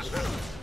Ha ha!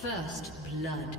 First blood.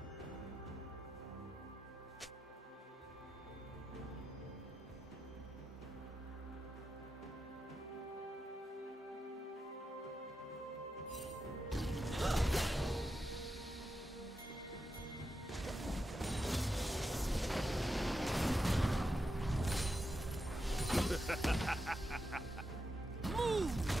Shut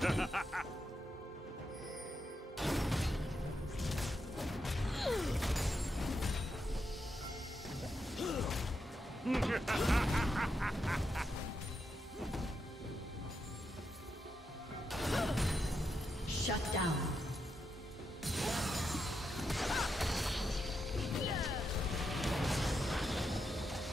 down.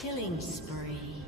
Killing spree.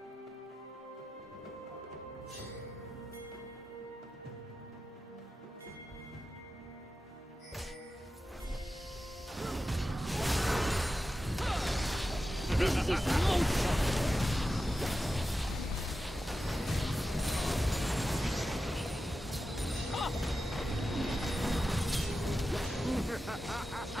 This is no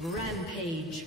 Rampage.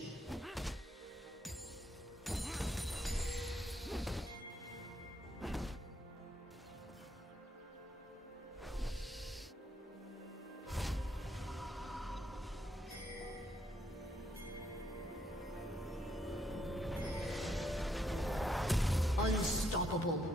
Unstoppable.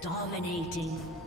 Dominating.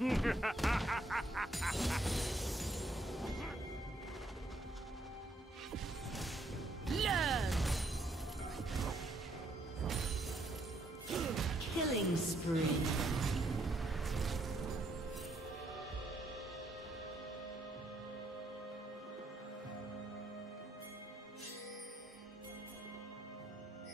Killing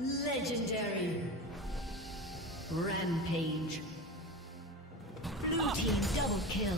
Legendary. Rampage. Blue team double kill.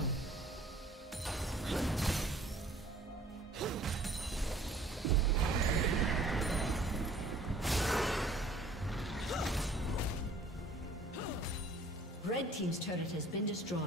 Red team's turret has been destroyed.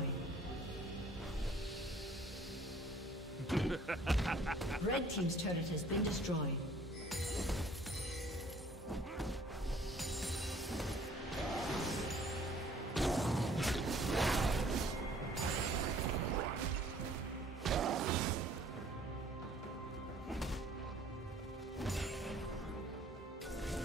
Red team's turret has been destroyed.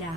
Down.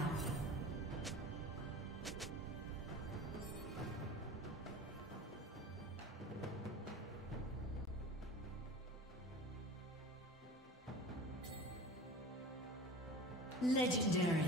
Legendary.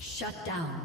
Shut down.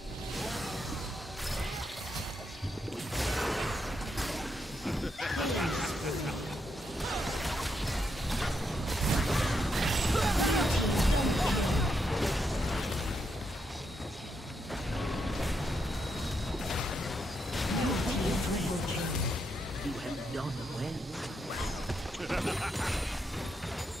ハハハハ!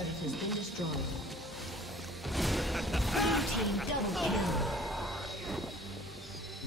Turret has been destroyed. Team double kill.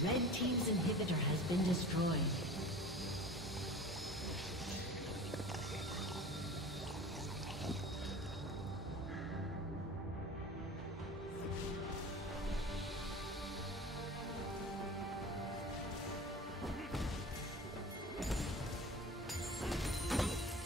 Red Team's inhibitor has been destroyed.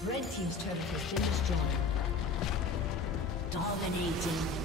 Red Team's turret has been destroyed. Dominating.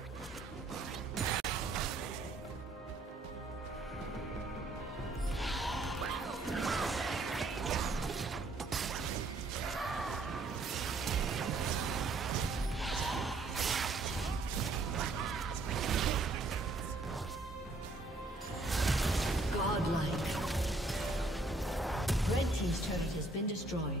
team's turret has been destroyed.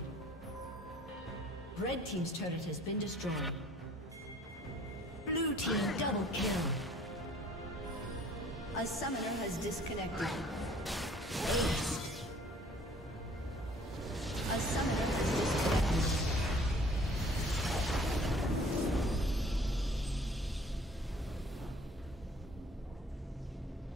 Red team's turret has been destroyed. Blue team double kill. A summoner has disconnected. Ace.